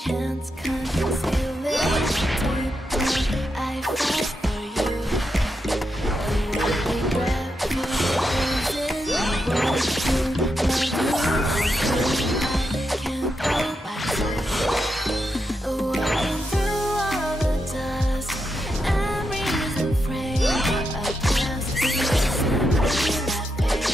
chance comes.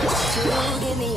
to give me.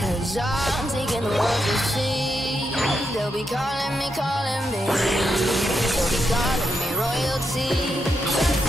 Cause I'm taking the world to see. They'll be calling me, calling me. They'll be calling me royalty.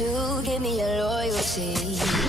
To give me your loyalty.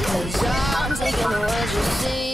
Cause I'm taking world you see.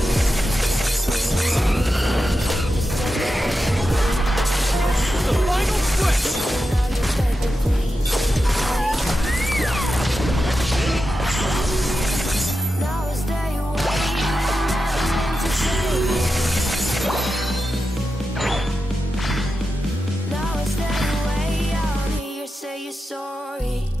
sorry.